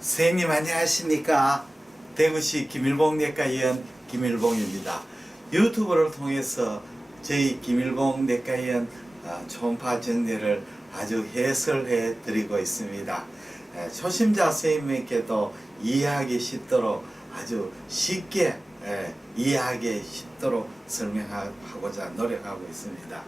선생님 안녕하십니까? 대구시 김일봉 내과 의원 김일봉입니다. 유튜브를 통해서 저희 김일봉 내과 의원 아, 초음파 정례를 아주 해설해 드리고 있습니다. 에, 초심자 선생님에게도 이해하기 쉽도록 아주 쉽게 에, 이해하기 쉽도록 설명하고자 노력하고 있습니다.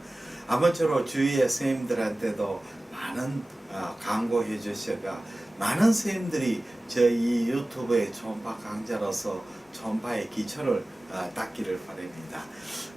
아무쪼록 주위의 선생님들한테도 많은 어, 광고해 주셔가 많은 선생님들이 저희 유튜브의 초음파 강좌로서 초음파의 기초를 어, 닦기를 바랍니다.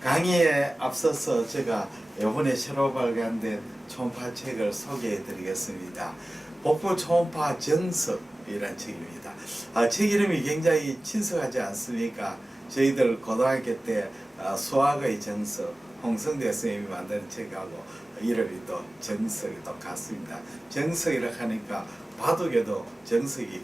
강의에 앞서서 제가 이번에 새로 발간된 초음파 책을 소개해 드리겠습니다. 복부 초음파 정석이란 책입니다. 아, 책 이름이 굉장히 친숙하지 않습니까? 저희들 고등학교 때 아, 수학의 정석 홍성대 선생님이 만든 책하고 이름이 또 정석이 또 같습니다. 정석이라 하니까 바둑에도 정석이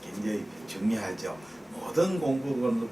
굉장히 중요하죠. 모든 공부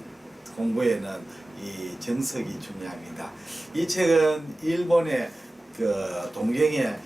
공부에는 이 정석이 중요합니다. 이 책은 일본의 그 동경의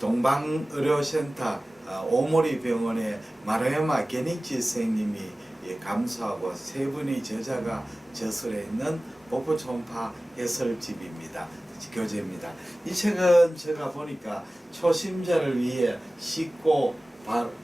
동방의료센터 아, 오모리 병원의 마라야마 게니치 선생님이 예, 감수하고 세 분의 저자가 저술해 있는 초음파 해설집입니다. 교재입니다. 이 책은 제가 보니까 초심자를 위해 쉽고 바,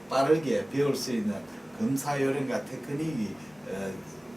빠르게 배울 수 있는 검사 요령과 테크닉이 어,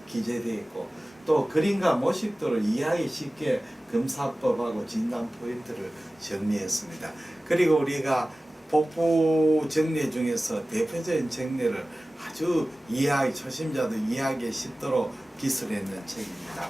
기재되어 있고 또 그림과 모식도를 이해하기 쉽게 검사법하고 진단 포인트를 정리했습니다. 그리고 우리가 복부 정례 중에서 대표적인 정례를 아주 이해하기 초심자도 이해하기 쉽도록 기술했는 책입니다.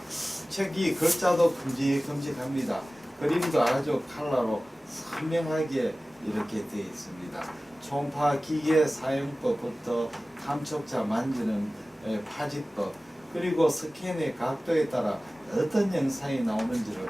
책이 글자도 큼직큼직합니다. 그림도 아주 칼라로 선명하게 이렇게 되어 있습니다. 초음파 기계 사용법부터 탐촉자 만지는 에, 파지법 그리고 스캔의 각도에 따라 어떤 영상이 나오는지를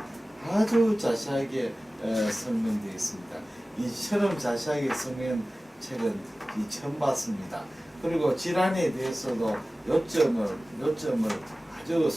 아주 자세하게 에, 설명되어 있습니다. 이처럼 자세하게 설명한 책은 이 처음 봤습니다. 그리고 질환에 대해서도 요점을 요점을 아주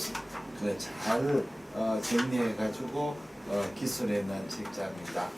그잘 어, 정리해 가지고 어, 기술해 낸 책자입니다.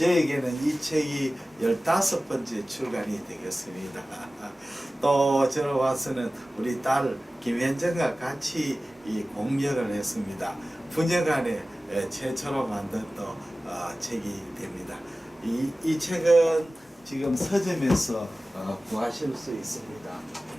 예. 저에게는 이 책이 15번째 출간이 되겠습니다. 또 저를 와서는 우리 딸 김현정과 같이 이 공력을 했습니다. 분여간에 예, 최초로 만든 또 어, 책이 됩니다. 이, 이 책은 지금 서점에서 어, 구하실 수 있습니다.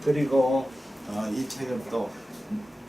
그리고 어, 이 책은 또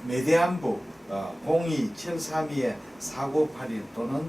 메디안부 어, 02732-4981 또는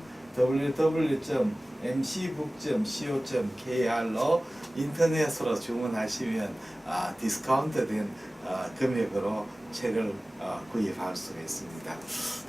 www.mcbook.co.kr로 인터넷으로 주문하시면 아, 디스카운트된 아, 금액으로 책을 어, 구입할 수가 있습니다.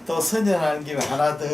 또 선전하는 김에 하나 더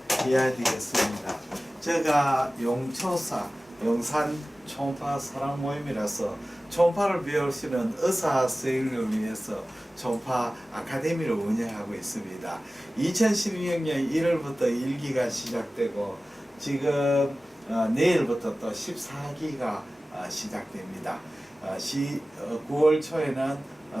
해야 되겠습니다. 제가 용초사 용산 초음파 사랑 모임이라서 초음파를 배우시는 의사 선생님을 위해서 초음파 아카데미를 운영하고 있습니다. 2016년 1월부터 1기가 시작되고 지금 어, 내일부터 또 14기가 어, 시작됩니다. 어, 시, 어, 9월 초에는 어,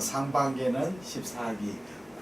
상반기는 14기,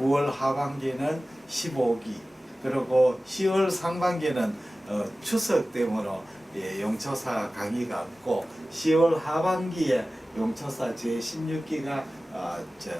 9월 하반기는 15기, 그리고 10월 상반기는 어, 추석 때문에 예, 용처사 강의가 없고 10월 하반기에 용처사 제16기가 어, 저,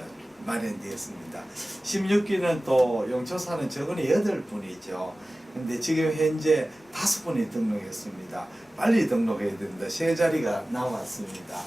마련되었습니다. 16기는 또 용처사는 적은이 8분이죠. 근데 지금 현재 5분이 등록했습니다. 빨리 등록해야 됩니다. 세 자리가 나왔습니다.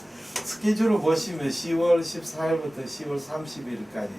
스케줄을 보시면 10월 14일부터 10월 30일까지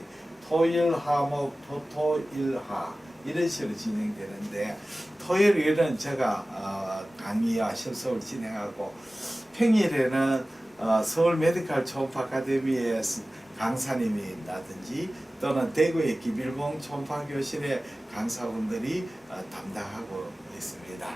토일 하목 토토일하 이런 식으로 진행되는데 토요일은 제가 어, 강의와 실습을 진행하고 평일에는 어, 서울 메디칼 초음파 아카데미의 강사님이라든지 또는 대구의 김일봉 초음파 교실의 강사분들이 어, 담당하고 있습니다.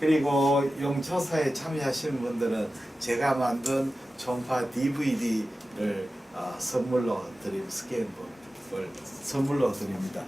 그리고 용처사에 참여하시는 분들은 제가 만든 초음파 DVD를 어, 선물로 드림 스캔북을 선물로 드립니다.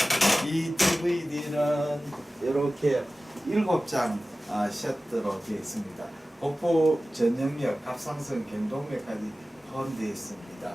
이 DVD는 이렇게 일곱 장 아, 셔트로 되어 있습니다. 복부 전영력, 갑상선, 경동맥까지 포함되어 있습니다.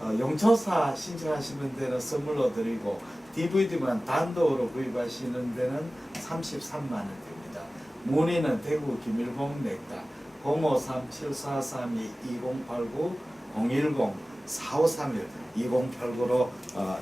어, 용처사 신청하시는 데는 선물로 드리고 DVD만 단독으로 구입하시는 데는 33만 원 됩니다. 문의는 대구 김일봉 내과 053-7432-2089 010-4531-2089로 어,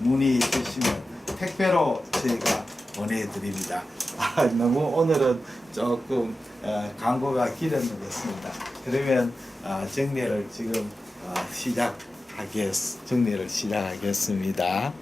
문의 주시면 택배로 저희가 보내드립니다. 아, 너무 오늘은 조금 어, 광고가 길었는 것 같습니다. 그러면 어, 정리를 지금 어, 시작하겠 정리를 시작하겠습니다.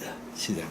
자, 시작.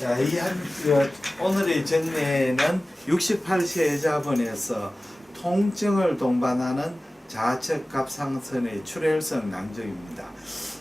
자, 이 한, 어, 오늘의 정례는 68세 여자분에서 통증을 동반하는 좌측 갑 상선의 출혈성 낭종입니다.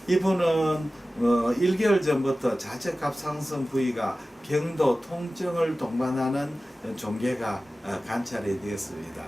이분은 어, 1개월 전부터 좌측 갑 상선 부위가 경도 통증을 동반하는 종괴가 어, 관찰이 되었습니다.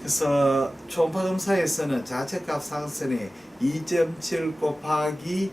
그래서 초음파 검사에서는 좌측 갑 상선에 2.7 곱하기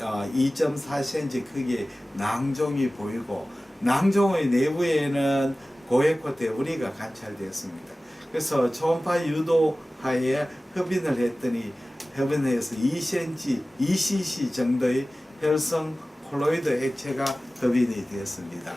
어, 2.4cm 크기의 낭종이 보이고 낭종의 내부에는 고액호 대부리가 관찰되었습니다. 그래서 초음파 유도 하에 흡인을 했더니 흡인해서 2cm, 2cc 정도의 혈성 콜로이드 액체가 흡인이 되었습니다.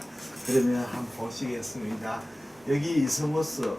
그러면 한번 보시겠습니다. 여기 이스무스로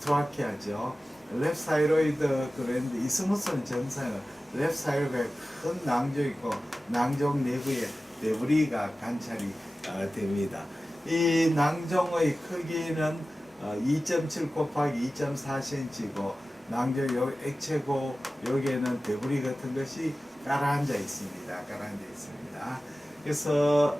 트라키아죠. 랩사이로이드 그랜드 이스무스는 정상은 랩사이로가 큰 낭종 있고 낭종 내부에 데브리가 관찰이 어, 됩니다. 이 낭종의 크기는 어, 2.7 곱하기 2.4cm고 낭종 요 액체고 여기에는 데브리 같은 것이 깔아앉아 있습니다. 깔아앉아 있습니다. 그래서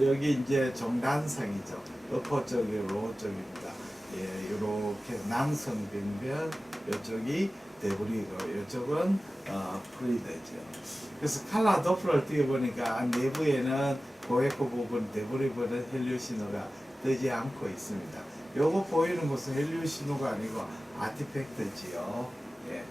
여기 이제 종단상이죠. 어퍼 쪽이 로우 쪽입니다. 예, 이렇게 낭성변변 이쪽이 데브리고 이쪽은 어, 프리드죠. 그래서 칼라 도플러를 띄워보니까 내부에는 고에코 부분 데브리 부분 헬리오 신호가 뜨지 않고 있습니다. 요거 보이는 것은 헬리오 신호가 아니고 아티팩트지요. 예.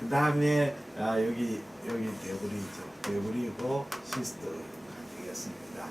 그 다음에 아, 여기 여기 데브리죠. 데브리고 시스트가 되겠습니다.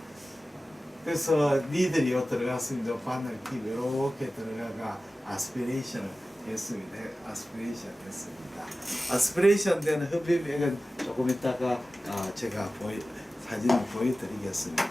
그래서 니들이 요 들어갔습니다. 바늘 팁 이렇게 들어가가 아스피레이션을 했습니다. 아스피레이션 했습니다. 아스피레이션 되는 흡입액은 조금 이따가 아, 제가 보이, 사진을 보여드리겠습니다.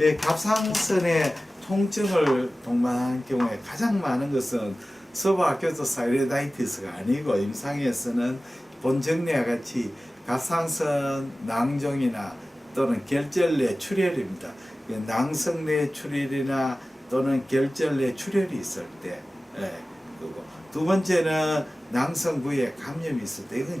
예, 갑상선의 통증을 동반하는 경우에 가장 많은 것은 서부학교도 사이레다이티스가 아니고 임상에서는 본정리와 같이 갑상선 낭종이나 또는 결절내 출혈입니다. 그 낭성내 출혈이나 또는 결절내 출혈이 있을 때, 예, 그거. 두 번째는 낭성 부위에 감염이 있을 때, 이건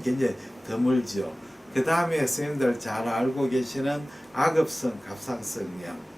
굉장히 드물죠. 그 다음에 선생님들 잘 알고 계시는 악업성 갑상선염, 예.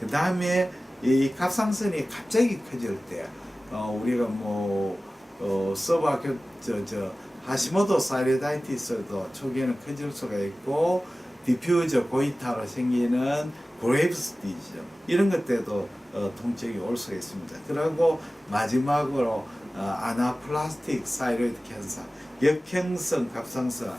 그 다음에 이 갑상선이 갑자기 커질 때, 어, 우리가 뭐, 어, 서브학교, 저, 저, 하시모토 사이레다이티스도 초기에는 커질 수가 있고, 디퓨저 고이타로 생기는 그레이브스 디죠. 이런 것 때도 어, 통증이 올 수가 있습니다. 그리고 마지막으로 어, 아나플라스틱 사이로이드 캔서, 역형성 갑상선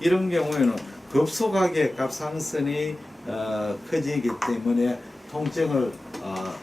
이런 경우에는 급속하게 갑상선이 어, 커지기 때문에 통증을 어,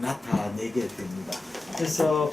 나타내게 됩니다. 그래서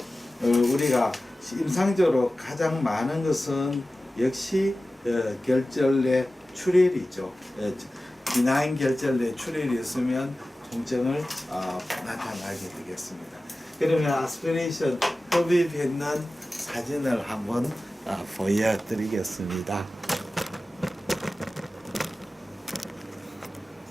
어, 우리가 임상적으로 가장 많은 것은 역시 어, 결절내 출혈이죠. 어, 비나인 결절내 출혈이 있으면 통증을 어, 나타나게 되겠습니다. 그러면 아스피레이션 흡입했는 사진을 한번 어, 보여드리겠습니다.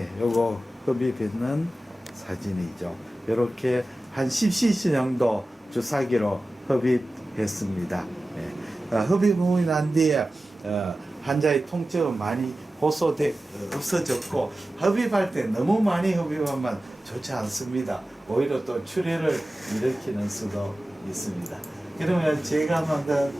예, 요거 흡입했는 사진이죠. 이렇게 한 10cc 정도 주사기로 흡입했습니다. 예. 어, 흡입 후난 뒤에 어, 환자의 통증은 많이 호소돼 어, 없어졌고 흡입할 때 너무 많이 흡입하면 좋지 않습니다. 오히려 또 출혈을 일으키는 수도 있습니다. 그러면 제가 만든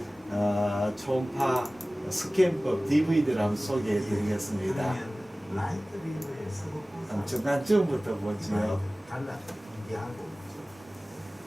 어, 초음파 스캔법 DVD를 한번 소개해 드리겠습니다. 중간쯤부터 보죠. 달라서 공개하고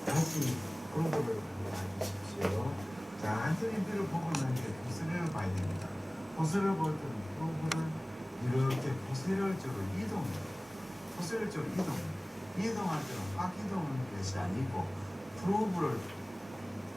다시 그런 거를 알려주십시오. 자, 한쪽인들을 보고 난 뒤에 보스를 봐야 됩니다. 보스를 볼 때는 프로브를 이렇게 보스럴적으로 이동해요. 보스럴적으로 이동. 이동할 때는 확 이동하는 것이 아니고 프로브를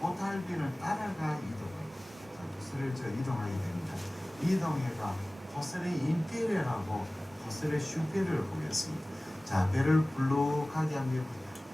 오탈빈을 따라가 이동해요. 자, 보스럴적으로 이동하게 됩니다. 이동해가 보스의 인피레하고 보스의 슈페를 보겠습니다. 자 배를 불룩하게 하며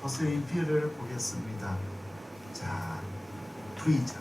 포스린 피를 보겠습니다. 자 V자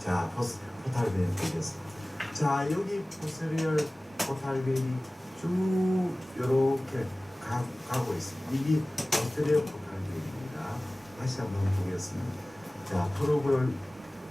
자 포스 포탈벤 보겠습니다. 자 여기 포스리얼 포탈벤이 쭉 이렇게 가, 가고 있습니다. 이게 포스리얼 포탈벤입니다. 다시 한번 보겠습니다. 자 프로그를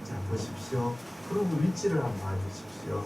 자 보십시오. 프로그 위치를 한번 봐주십시오.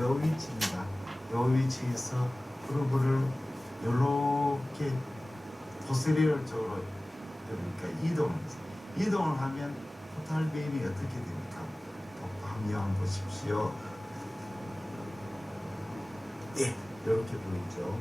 요 위치입니다. 요 위치에서 이렇게 포스리얼 쪽으로 그러니까 이동을 이동을 하면 포탈 베임이 어떻게 됩니까? 한번 보십시오. 예, 이렇게 보이죠.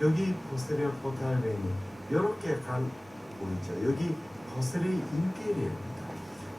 여기 포스리얼 포탈 베임이 이렇게 간 보이죠. 여기 포스리 인피리입니다.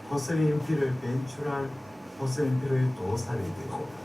포스리 인피를 벤츄랄 포스리 인피를 도살이 되고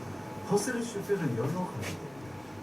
슈피는 열로 가게 됩니다.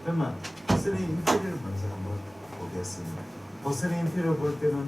그러면 포스리 인피를 먼저 한번 보겠습니다. 포스리 인피를 볼 때는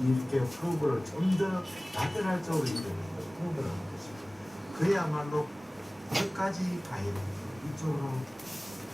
이렇게 프로브를 좀더 쪽으로 이동해서 프로브를 하는 것입니다. 그야말로 끝까지 됩니다. 이쪽으로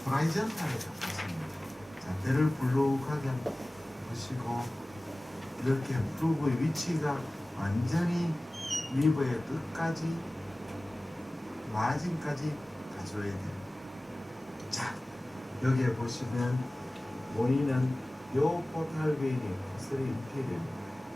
호라이전탈에 잡혔습니다. 자, 배를 불룩하게 보시고 이렇게 프로브의 위치가 완전히 리버의 끝까지 마진까지 가져야 돼요. 자, 여기에 보시면 모이는 요 포탈베인이 포스린 피를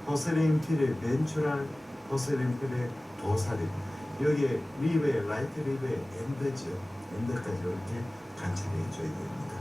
포스린 피를 벤츄랄 포스린 피를 도살입니다. 여기에 리버의 라이트 리버의 엔드죠. 엔드까지 이렇게 관찰해 줘야 됩니다.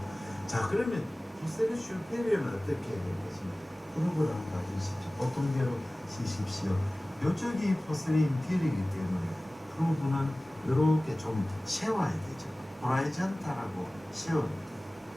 자, 그러면 포스린 슈페리는 어떻게 해야 되겠습니까? 프로그램 봐주십시오. 보통대로 쓰십시오. 이쪽이 포스린 필이기 때문에 프로브는 이렇게 좀 세워야 되죠. 호라이전탈하고 세워야 돼요.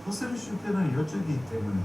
포스린 슈페는 이쪽이기 때문에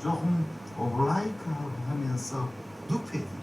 조금 오블라이크하고 하면서 눕혀야 돼요.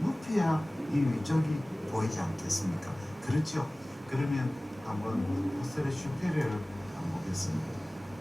눕혀야 이 위쪽이 보이지 않겠습니까? 그렇죠? 그러면 한번 포스린 슈페를 한번 보겠습니다.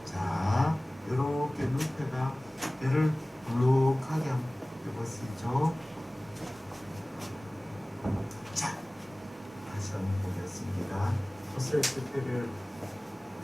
자, 이렇게 눕혀가 배를 불룩하게 한번 해보시죠. 자, 다시 한번 보겠습니다. 포스의 슈페를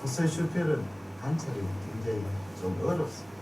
포스의 슈페는 관찰이 굉장히 좀 어렵습니다.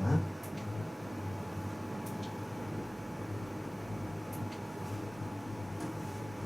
자,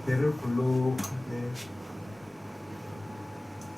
배를 불룩하게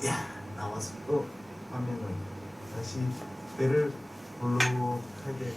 야 나와서 또 화면을 다시 배를 볼록하게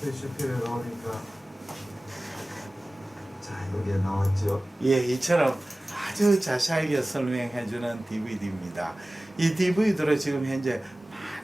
스페를 나오니까 자 여기에 나왔죠 예, 이처럼 아주 자세하게 설명해주는 DVD입니다. 이 DVD로 지금 현재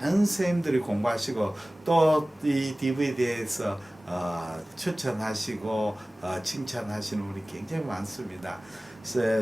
많은 선생님들이 공부하시고 또 이 DVD에서 어, 추천하시고 어, 칭찬하시는 분이 굉장히 많습니다.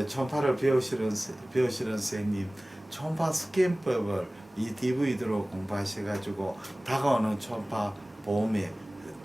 총파를 배우시는 스- 배우시는 선생님 총파 스캔법을 이 DVD로 공부하셔가지고 다가오는 총파 보험에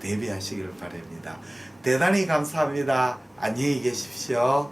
대비하시기를 바랍니다. 대단히 감사합니다. 안녕히 계십시오.